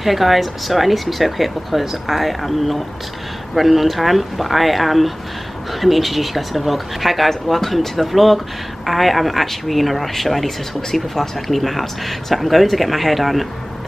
hey guys so i need to be so quick because i am not running on time but i am let me introduce you guys to the vlog. Hi guys welcome to the vlog. I am actually really in a rush so i need to talk super fast so i can leave my house. So i'm going to get my hair done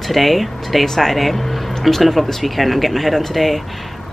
today. Today is saturday. I'm just gonna vlog this weekend. I'm getting my hair done today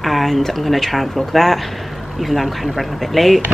and i'm gonna try and vlog that even though i'm kind of running a bit late.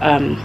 Um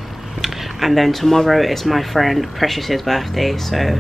and then tomorrow is my friend precious's birthday so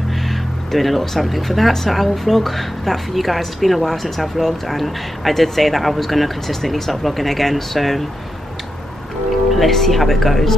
doing a little something for that. So i will vlog that for you guys. It's been a while since i've vlogged and i did say that i was going to consistently start vlogging again. So let's see how it goes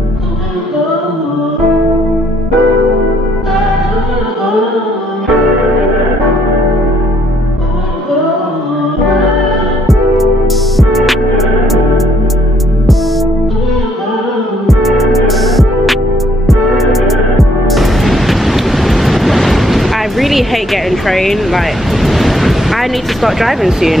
start driving soon.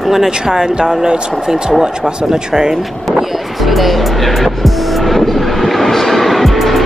I'm gonna try and download something to watch whilst on the train. Yeah, it's too late.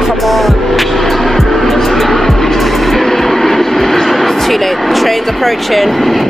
Come on. It's too late. The train's approaching.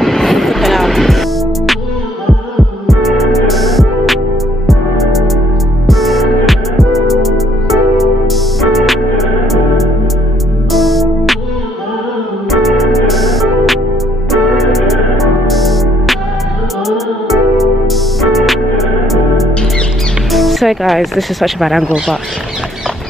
Guys this is such a bad angle but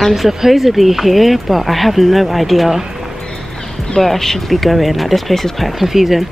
i'm supposedly here but i have no idea where i should be going. Like this place is quite confusing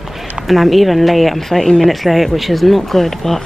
and i'm even late. I'm 30 minutes late which is not good but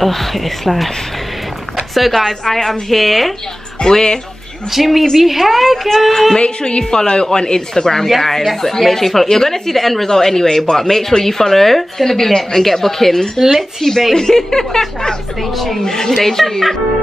oh it's life. So guys i am here with Jumi Bee haircut. Make sure you follow on Instagram, yes, guys. Yes, yes. Make sure you follow. You're gonna see the end result anyway, but make sure you follow. It's gonna be lit. And get booking. Litty baby. Watch out. Stay tuned. Stay tuned.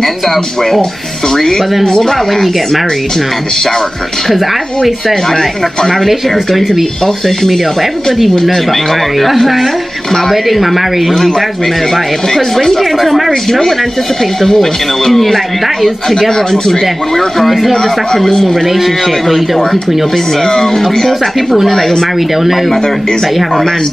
Get into, I want end up with off. three. But then, what about when you get married now? And a shower curtain. Because I've always said Not like my relationship is going to be off social media, but everybody will know about my marriage. Uh-huh. Like, my wedding, my marriage, really you guys will know about it. Because when you get into a marriage, no one anticipates divorce. Like that is together until death. It's not just like a normal relationship where you don't want people in your business. Of course, like people will know that you're married. They'll know that you have a man,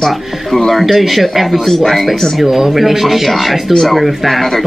but don't show every single aspect of your relationship. I still agree with that. But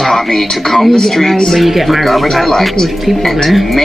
taught me to comb the streets when you get married, garbage I liked, people, people and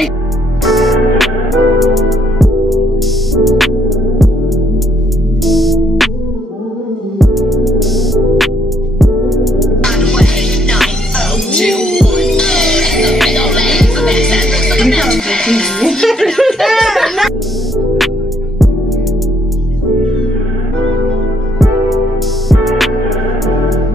know.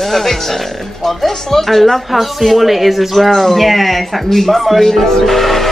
to make Well, this looks I love how small it is as well. Yeah, it's like really, really small.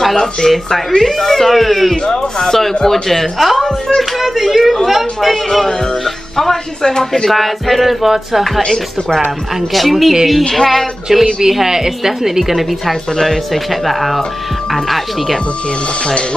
Understand I love this. Like, really? so, so gorgeous. Oh my god, that you oh love it. I'm actually so happy Guys, head over to her Instagram and get Jumi Bee Hair. Jumi Bee Hair. It's definitely going to be tagged below, so check that out and actually get booking because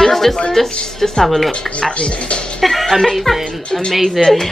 just, just, just, just have a look at this. amazing, amazing.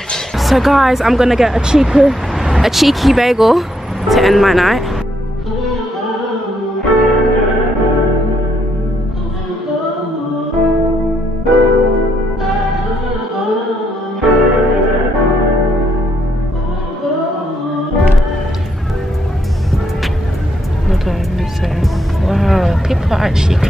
So guys, I'm gonna get a cheeky, a cheeky bagel to end my night.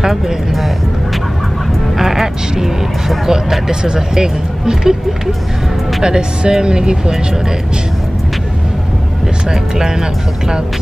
Traveling like I actually forgot that this was a thing. That there's so many people in Shoreditch. Just like line up for clubs.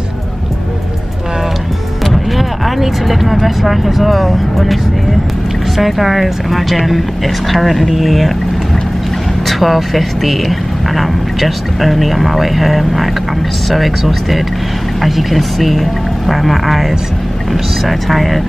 Wow. But yeah I need to live my best life as well honestly. So guys imagine it's currently 12.50 and I'm just only on my way home like I'm so exhausted. As you can see by my eyes I'm so tired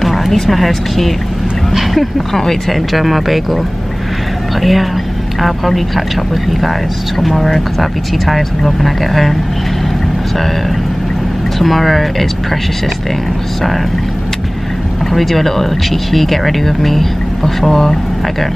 but at least my hair's cute. I can't wait to enjoy my bagel. But yeah I'll probably catch up with you guys tomorrow because I'll be too tired to vlog when I get home. So tomorrow is Precious's thing so I'll probably do a little cheeky get ready with me before I go.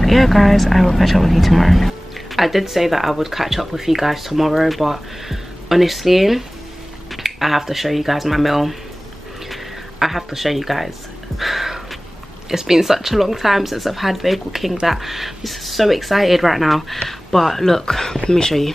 But yeah guys I will catch up with you tomorrow I did say that I would catch up with you guys tomorrow but honestly I have to show you guys my meal I have to show you guys. It's been such a long time since I've had Bagel King that I'm so excited right now. But look let me show you.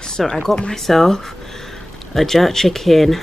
So I got myself a jerk chicken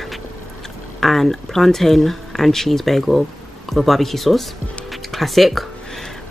and plantain and cheese bagel with barbecue sauce. Classic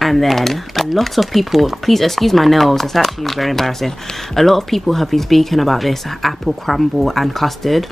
and then a lot of people please excuse my nails it's actually very embarrassing. A lot of people have been speaking about this apple crumble and custard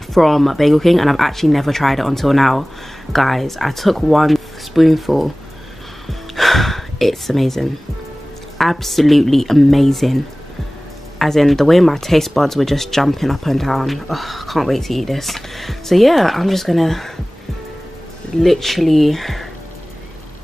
from bagel king and i've actually never tried it until now. Guys i took one spoonful. It's amazing. Absolutely amazing. As in the way my taste buds were just jumping up and down. Oh, can't wait to eat this. So yeah i'm just gonna literally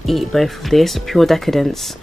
eat both of this pure decadence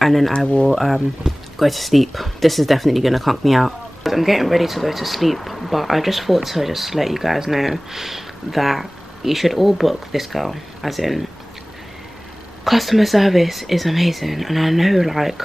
and then i will um, go to sleep. This is definitely gonna conk me out. I'm getting ready to go to sleep but i just thought to just let you guys know that you should all book this girl as in customer service is amazing. And i know like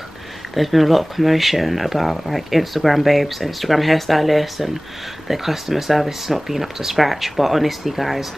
there's been a lot of commotion about like instagram babes instagram hairstylists and their customer service not being up to scratch. But honestly guys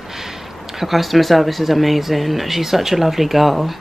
her customer service is amazing. She's such a lovely girl.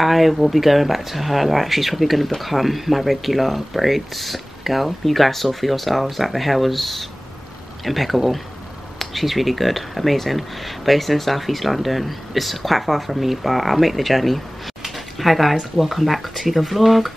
I will be going back to her like she's probably going to become my regular braids girl. You guys saw for yourselves that the hair was impeccable. She's really good amazing. Based in southeast london. It's quite far from me but i'll make the journey. Hi guys. Welcome back to the vlog.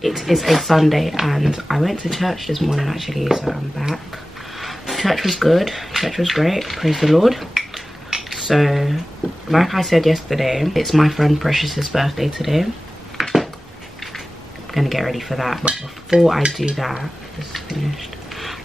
It is a sunday and i went to church this morning actually so i'm back. Church was good. Church was great. Praise the lord so like i said yesterday it's my friend precious's birthday today. I'm gonna get ready for that but before i do that this is finished.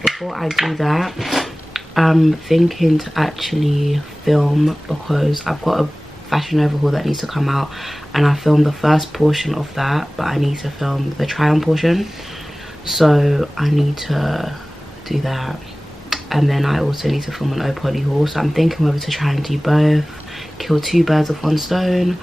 Before i do that i'm thinking to actually film because i've got a Fashion Nova haul that needs to come out and i filmed the first portion of that but i need to film the try on portion. So i need to do that and then I also need to film an Opoly haul so I'm thinking whether to try and do both kill two birds with one stone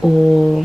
or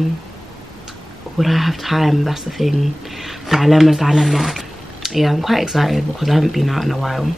would I have time? That's the thing. Dilemma's dilemma. Yeah I'm quite excited because I haven't been out in a while.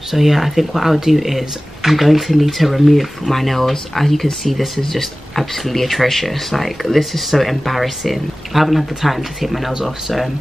So yeah I think what I'll do is I'm going to need to remove my nails. As you can see this is just absolutely atrocious. Like this is so embarrassing. I haven't had the time to take my nails off so I'm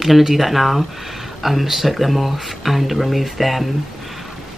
gonna do that now um, soak them off and remove them.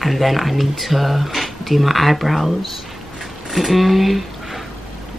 And then I need to do my eyebrows. Mm -mm.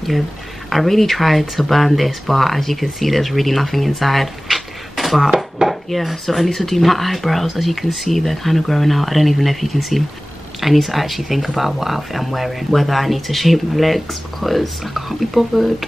yeah I really tried to burn this but as you can see there's really nothing inside. But yeah so I need to do my eyebrows. As you can see they're kind of growing out. I don't even know if you can see. I need to actually think about what outfit I'm wearing whether I need to shape my legs because I can't be bothered.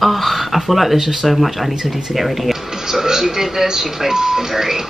Oh I feel like there's just so much I need to do to get ready she did this, she played dirty.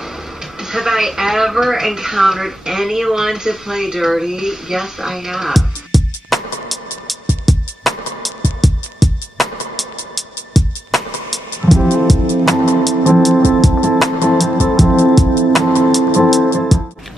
Have I ever encountered anyone to play dirty? Yes, I have.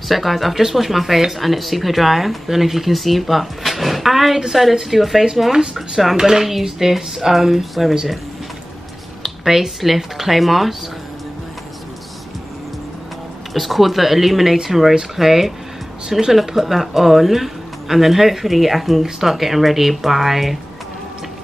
so guys i've just washed my face and it's super dry i don't know if you can see but i decided to do a face mask so i'm gonna use this um where is it base lift clay mask. It's called the illuminating rose clay. So i'm just going to put that on and then hopefully i can start getting ready by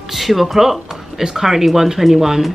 two o'clock. It's currently 1:21.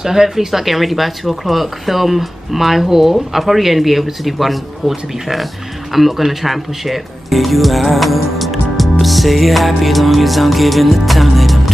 so hopefully start getting ready by two o'clock. Film my haul. I'll probably only be able to do one haul to be fair. I'm not going to try and push it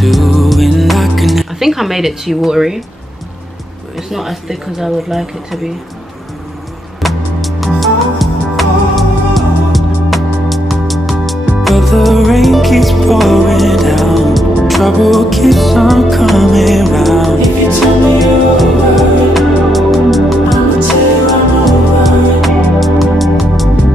you out. But say you're happy long as I'm giving the time that I'm doing. I can. I think I made it too watery. It's not as thick as I would like it to be. But the rain keeps pouring down. Trouble keeps on coming round. If you tell me you're over I'ma tell you I'm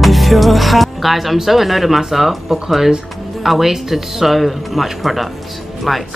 over. If you're high. Guys, I'm so annoyed with myself because I wasted so much product. Like,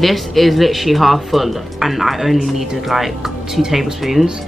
this is literally half full and I only needed like two tablespoons.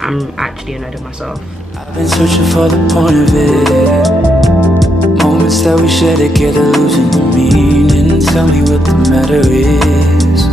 I'm actually annoyed with myself. I've been searching for the point of it. Moments that we share together losing the meaning. Tell me what the matter is.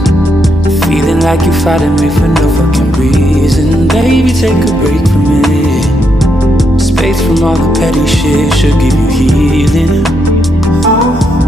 Feeling like you're fighting me for no fucking reason. Baby, take a break from it. Space from all the petty shit should give you healing. Yeah.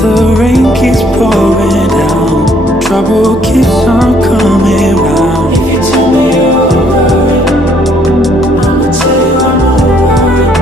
The rain keeps pouring down. Trouble keeps on coming round. If you tell me you're over it, I'ma tell you I'm over it.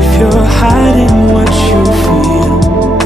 If you're hiding what you feel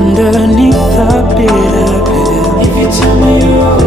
underneath the bitter pill. If you tell me you're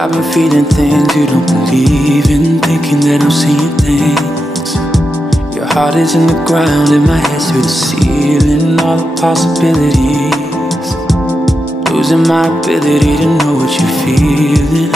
I've been feeling things you don't believe in, thinking that I'm seeing things. Your heart is in the ground and my head's through the ceiling, all the possibilities. Losing my ability to know what you're feeling.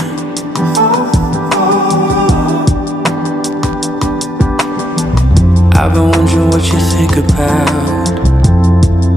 I've been wondering what you think about.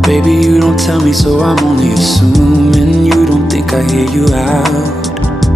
Baby, you don't tell me, so I'm only assuming you don't think I hear you out.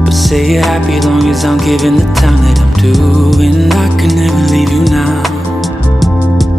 But say you're happy long as I'm giving the time that I'm doing. I can never leave you now.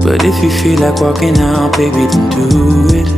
But if you feel like walking out, baby, then do it.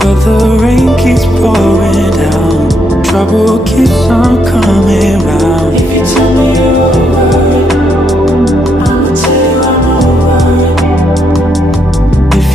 But the rain keeps pouring down. Trouble keeps on coming round. If you tell me you're over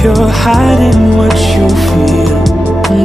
you're hiding what you feel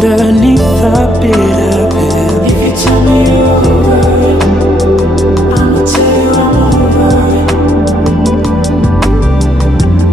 underneath the bitter pill. If you tell me you're over it, I'ma tell you I'm over it.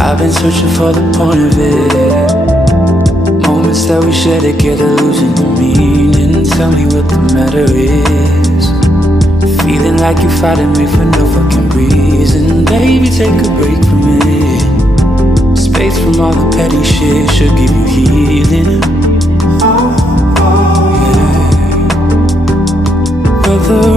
I've been searching for the point of it. Moments that we share together losing the meaning. Tell me what the matter is. Feeling like you're fighting me for no fucking reason. Baby, take a break from it. Space from all the petty shit should give you healing.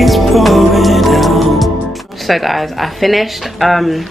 Pouring down. so guys i finished um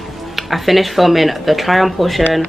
i finished filming the try on portion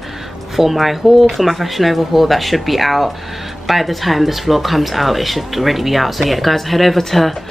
for my haul for my Fashion Nova haul that should be out by the time this vlog comes out it should already be out so yeah guys head over to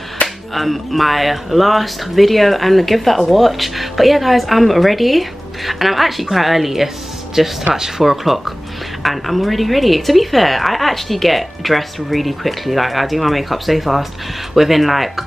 um, my last video and give that a watch but yeah guys i'm ready and i'm actually quite early it's just touched four o'clock and I'm already ready. To be fair, I actually get dressed really quickly. Like I do my makeup so fast. Within like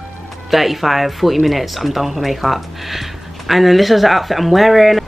35, 40 minutes, I'm done with my makeup. And then this is the outfit I'm wearing.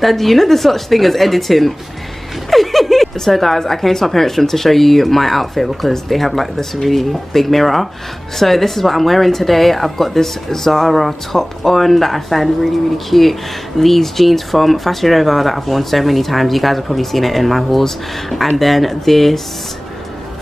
Dad, you know there's such thing as editing. so guys i came to my parents room to show you my outfit because they have like this really big mirror so this is what i'm wearing today i've got this zara top on that i found really really cute these jeans from fashion nova that i've worn so many times you guys have probably seen it in my hauls and then this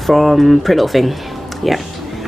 from pretty little thing yeah.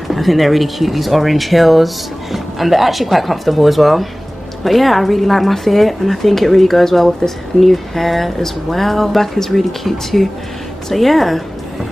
I think they're really cute these orange heels and they're actually quite comfortable as well. But yeah i really like my fit and i think it really goes well with this new hair as well. Back is really cute too. So yeah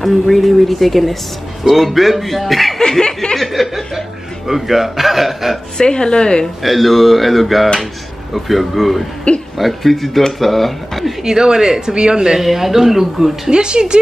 i'm really really digging this. Oh baby. Oh god. Say hello. Hello hello guys. Hope you're good. My pretty daughter. You don't want it to be on there? Yeah i don't look good. Yes you do.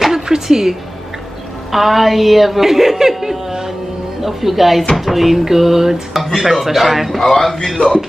You look pretty hi everyone Hope you guys are doing good. Vlog, our vlog.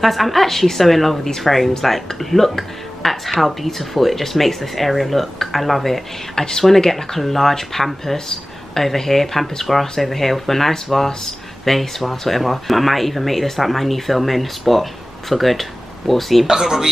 Guys, I'm actually so in love with these frames. Like, look at how beautiful it just makes this area look. I love it. I just want to get like a large pampas over here, pampas grass over here with a nice vase, vase, vase, whatever. I might even make this like my new filming spot for good we'll see. I'm trying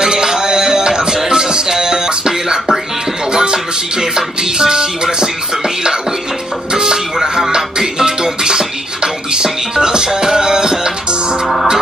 to get higher, I'm trying to scare. I like Britney, but one time she came from East, so she wanna sing for me like Whitney. But she wanna have my pitney, don't be silly, don't be silly. Got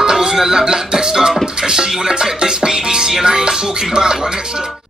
those in the lab like Dexter, and she wanna take this BBC, and I ain't talking about one extra.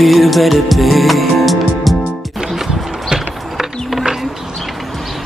Feel better, babe.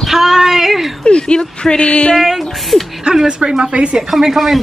Hi. You look pretty. Thanks. I haven't even sprayed my face yet. Come in, come in.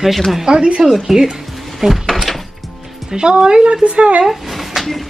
Where's your mom? Oh, these heels are cute. Thank you. oh, you like this hair?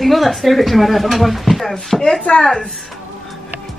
Ignore that scary picture of my dad. Oh my god. It does.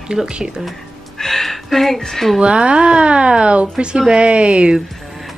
You look cute though. Thanks. Wow, pretty oh. babe.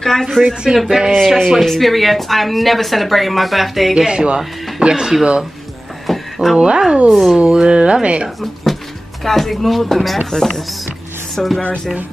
Guys, this Pretty has been a very stressful experience. I'm never celebrating my birthday again. Yes, you are. Yes, you will. Um, wow, love it. Guys, ignore the mess. Focus. So embarrassing.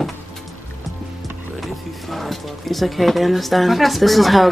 It's okay. They understand. This is how.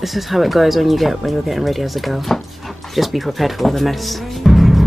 This is how it goes when you get when you're getting ready as a girl. Just be prepared for all the mess.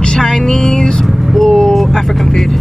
Chinese or African food?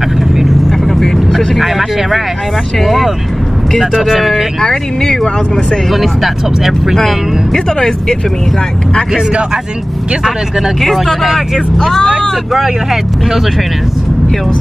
African food. African food. Especially I am Nigerian actually food. rice. I am actually. Giz That dodo. I already knew what I was gonna say. Honestly, that tops everything. Um, Giz dodo is it for me. Like I can. This girl, as in, Gizdodo is gonna Giz grow on your dodo head. is going to grow your head. Heels or trainers? heels.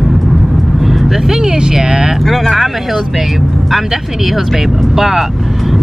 The thing is, yeah, I don't like I'm a heels. heels babe. I'm definitely a heels babe, but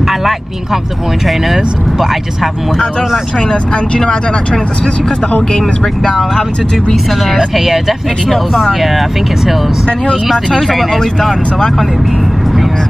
I like being comfortable in trainers, but I just have more heels. I don't like trainers, and do you know why I don't like trainers? Especially because the whole game is rigged down. Having to do resellers. Okay, yeah, definitely It's heels. Yeah, I think it's heels. And heels, my toes are always done, so why can't it be Yeah.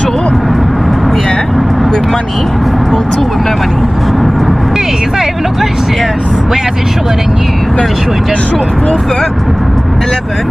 short? Yeah, with money, or tall with no money. Hey, is that even a question? Yes. Wait, as shorter than you? just short in general? Short, four foot, eleven.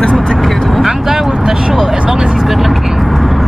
That's not technically at all. I'm going with the short, as long as he's good looking.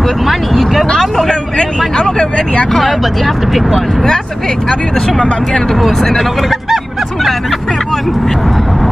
With money, you go with I'm not going with any. money. I'm not going with any. I can't. but you have to pick one. You have to pick. I'll be with the short man, but I'm getting a divorce, and then I'm gonna go with tall man and pick one.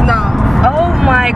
No. Oh my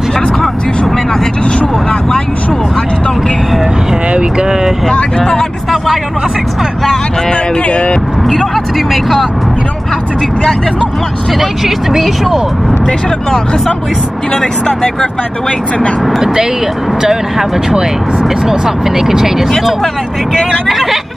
just, I just can't do short men like they're just short. Like why are you short? I just don't get it. Here we go. Here Like, I just don't understand why you're not a six foot. Like I just There don't get it. You don't have to do makeup. You don't have to do. Like, there's not much to Did they choose to be short? They should have not, because some boys, you know, they stunt their growth by the weights and that. But they don't have a choice. It's not something they can change. It's You not. like they're gay. Like,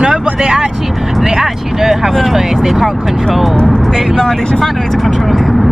No, but they actually, they actually don't have a choice. They can't control. they, no, they should find a way to control it.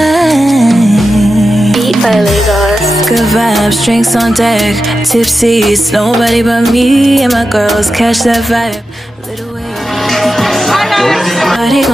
Feeling Beat by Lagos. good vibes, drinks on deck, tipsy. It's nobody but me and my girls catch that vibe.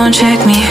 Gon' check me.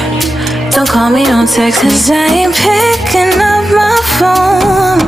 Don't call me, don't text me. Cause I ain't picking up my phone.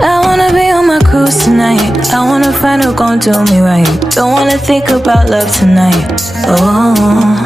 I wanna be on my cruise tonight. I wanna find who gon' do me right. Don't wanna think about love tonight. Oh.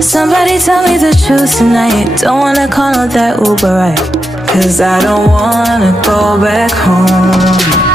Somebody tell me the truth tonight. Don't wanna call on that Uber right. Cause I don't wanna go back home.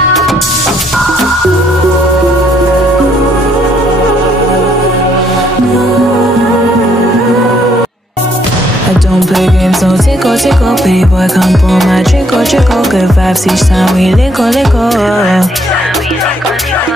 Play games, no tickle, tickle Pretty boy, come pull my trickle, trickle Good vibes each time we link, link, oh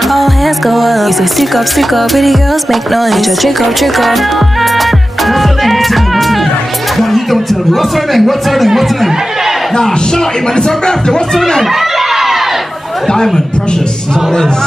All hands go up You say stick up, stick up Pretty girls make noise With your trick up, trick up No, you don't tell me. What's her name? What's her name? What's her name? Nah, shout it, man. It's her birthday. What's her name? Diamond, precious. That's all it is.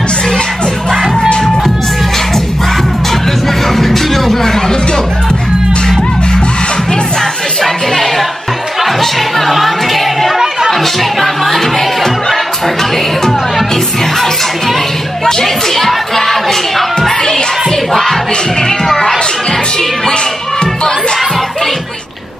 Let's make Let's go.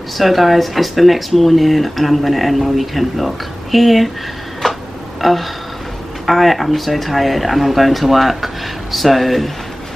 so guys it's the next morning and i'm gonna end my weekend vlog here uh, i am so tired and i'm going to work so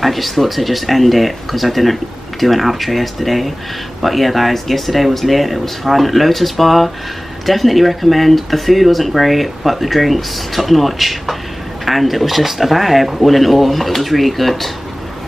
i just thought to just end it because i didn't do an outro yesterday but yeah guys yesterday was lit it was fun lotus bar definitely recommend the food wasn't great but the drinks top notch and it was just a vibe all in all it was really good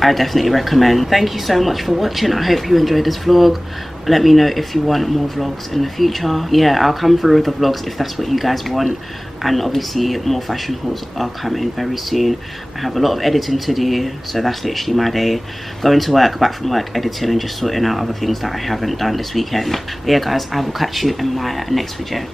I definitely recommend. Thank you so much for watching. I hope you enjoyed this vlog. Let me know if you want more vlogs in the future. Yeah, I'll come through with the vlogs if that's what you guys want. And obviously more fashion hauls are coming very soon. I have a lot of editing to do, so that's literally my day. Going to work, back from work, editing and just sorting out other things that I haven't done this weekend. But yeah guys, I will catch you in my next video.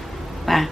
Bye.